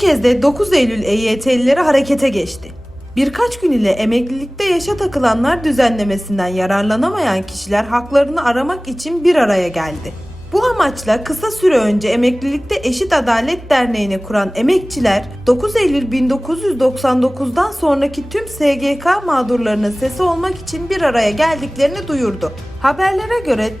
kez de 9 Eylül EYT'lileri harekete geçti. Birkaç gün ile emeklilikte yaşa takılanlar düzenlemesinden yararlanamayan kişiler haklarını aramak için bir araya geldi. Bu amaçla kısa süre önce Emeklilikte Eşit Adalet Derneği'ni kuran emekçiler 9 Eylül 1999'dan sonraki tüm SGK mağdurlarının sesi olmak için bir araya geldiklerini duyurdu. Haberlere göre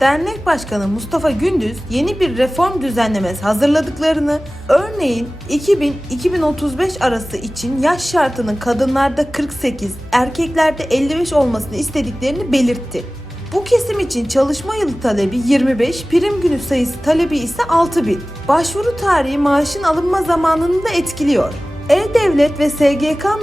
dernek başkanı Mustafa Gündüz yeni bir reform düzenlemesi hazırladıklarını, örneğin 2000-2035 arası için yaş şartının kadınlarda 48, erkeklerde 55 olmasını istediklerini belirtti. Bu kesim için çalışma yılı talebi 25, prim günü sayısı talebi ise 6000. Başvuru tarihi maaşın alınma zamanını da etkiliyor. E-Devlet ve SGK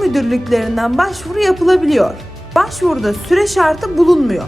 müdürlüklerinden başvuru yapılabiliyor. Başvuruda süre şartı bulunmuyor.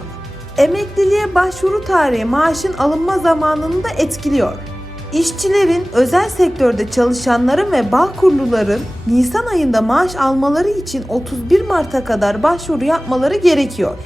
Emekliliğe başvuru tarihi maaşın alınma zamanını da etkiliyor. İşçilerin, özel sektörde çalışanların ve bağ kuruluların Nisan ayında maaş almaları için 31 Mart'a kadar başvuru yapmaları gerekiyor.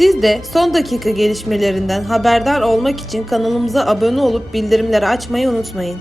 Siz de son dakika gelişmelerinden haberdar olmak için kanalımıza abone olup bildirimleri açmayı unutmayın.